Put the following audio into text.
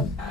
Bye.